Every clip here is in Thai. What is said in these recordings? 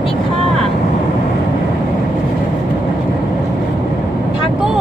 วัสดีค่ะ Taco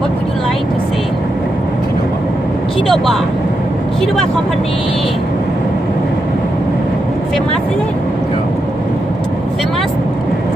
What would you like to say Kidoba Kidoba Kidoba Company Famous is it Yeah Famous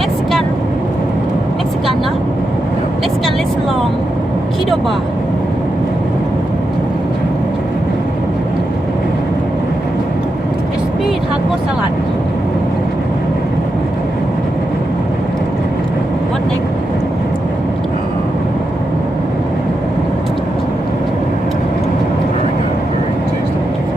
Mexican Mexican นะ Mexican restaurant Kidoba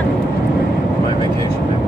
ไปแฟชั่น My vacation now.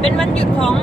เป็นวันหยุดของ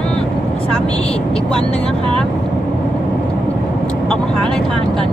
สามีอีกวันหนึ่งนะคะออกมาหาอะไรทานกัน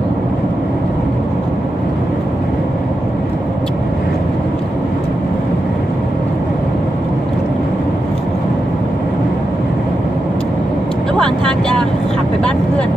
ระหว่างทางจะขับไปบ้านเพื่อน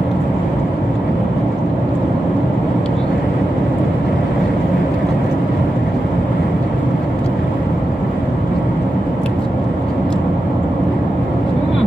อืม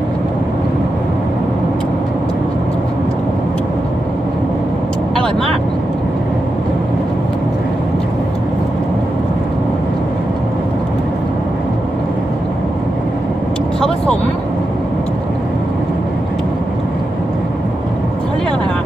อร่อยมาก เขาผส มเขาเรียกอะไรอะ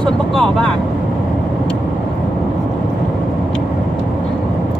ส่วนประกอบอะ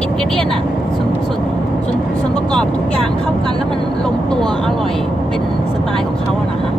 อินกเดียนอะส่วนส่วนส่วนส่วนประกอบทุกอย่างเข้ากันแล้วมันลงตัวอร่อยเป็นสไตล์ของเขาอะนะคะ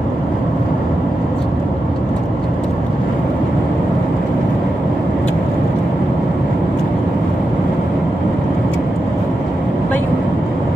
But you,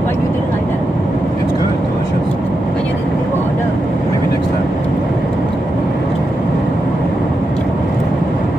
but you didn't like that. It's good. Delicious. But you didn't give order. Maybe next time.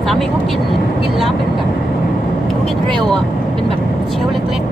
สามีเขากินกินแล้วเป็นแบบเขากินเร็วอะ เป็นแบบเชลฟ์เล็ก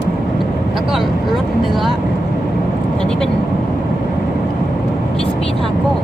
ๆ แล้วก็รสเนื้อ อันนี้เป็นคิสปี้ทาโก้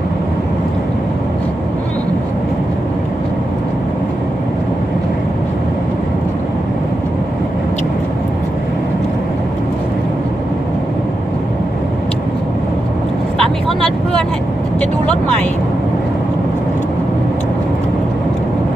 สามี เขานัดเพื่อนให้จะดูรถใหม่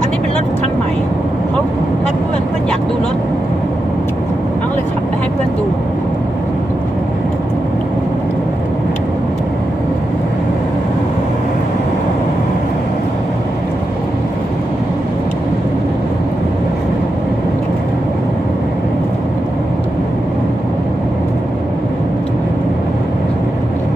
อันนี้เป็นรถคันใหม่เขานัดเพื่อนเพื่อนอยากดูรถน้องเลยขับไปให้เพื่อนดู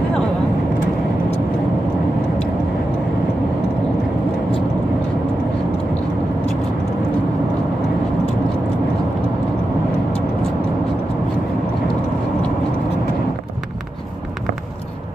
ไม่อร่อยวะ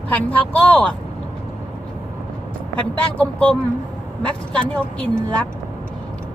แผ่ นทาโก้แผ่นแป้งกลมๆ แม็กซิกันที่เขากินรับ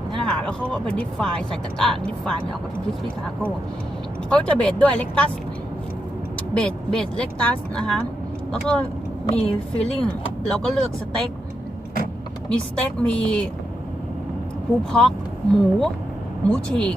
นั่นแหละค่ะแล้วเขาก็เอาไปดิฟายใส่ตะกร้าดิฟายเนี่ยออกมาเป็นคริสปี้ทาโก้เขาจะเบสด้วยเล็กตัสเบสเบสเล็กตัสนะคะ แล้วก็มีฟีลลิ่งเราก็เลือกสเต็ก มีสเต็กมีฮูพอก หมู หมูฉีก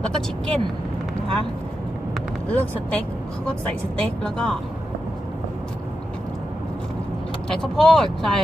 แล้วก็ชิคเก้นนะคะ เลือกสเต็กเขาก็ใส่สเต็กแล้วก็ ใส่ข้าวโพดใส่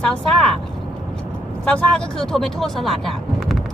ซาลซ่าซาลซ่าก็คือโทเมโต้สลัดอะ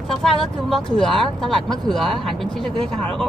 ซาลซ่าก็คือมะเขือสลัดมะเขือหั่นเป็นชิ้นเล็กๆค่ะแล้วก็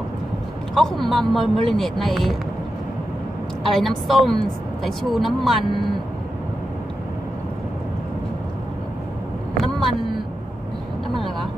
เขาคุมมามาริเนตใน อะไรน้ำส้มใส่ชูน้ำมัน น้ำมันน้ำมันอะไรวะ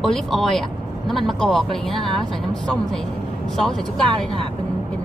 โอลิฟออยล์อะน้ำมันมะกอกอะไรอย่างเงี้ยนะคะใส่น้ำส้มใส่ซอสใส่ชูการ์เลยนะคะเป็นเป็น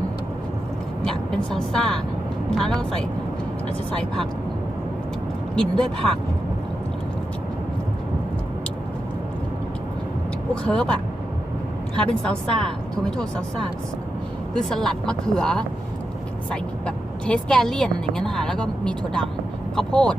เนี่ยเป็นซาลซ่า นะแล้วก็ใส่ อาจจะใส่ผัก กินด้วยผักพวกเคิร์บอะหาเป็นซาลซ่าโทเมโตซาลซ่าคือสลัดมะเขือ ใส่แบบเทสแกเลียนอย่างเงี้ยนะคะแล้วก็มีถั่วดำข้าวโพด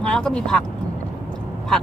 แล้วก็มีผัก ผัก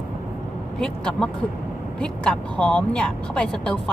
พริกกับมะเขือพริกกับหอมเนี่ย เข้าไปสเตอร์ไฟ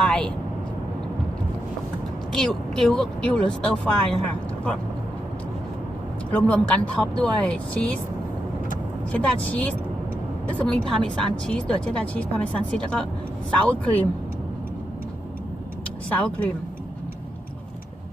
กิวกิวก็กิวหรือสเตอร์ไฟนะคะก็ รวมๆกันท็อปด้วยชีสเชดดาร์ชีสรู้สึกมีพาเมซานชีสด้วยเชดดาร์ชีสพาเมซานชีสแล้วก็ซาวครีมซาวครีม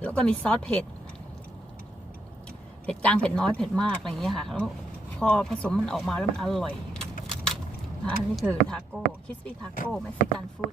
แล้วก็มีซอสเผ็ด เผ็ดกลางเผ็ดน้อยเผ็ดมากอะไรอย่างเงี้ยค่ะแล้วพอผสมมันออกมาแล้วมันอร่อยนะนี่คือทาโก้คิสปี้ทาโก้เม็กซิกันฟู้ด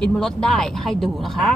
กินบนรถได้ให้ดูนะคะ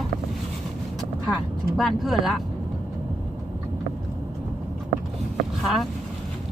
ค่ะ ถึงบ้านเพื่อนละค่ะ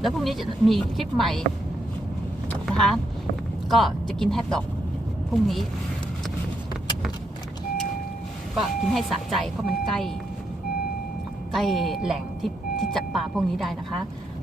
แล้วพรุ่งนี้จะมีคลิปใหม่นะคะ ก็จะกินแฮทดอกพรุ่งนี้ ก็กินให้สะใจเพราะมันใกล้ ใกล้แหล่งที่ที่จับปลาพวกนี้ได้นะคะ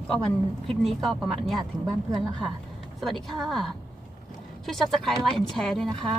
ก็วันคลิปนี้ก็ประมาณเนี้ยถึงบ้านเพื่อนแล้วค่ะ สวัสดีค่ะ ช่วย subscribe like and share ด้วยนะคะ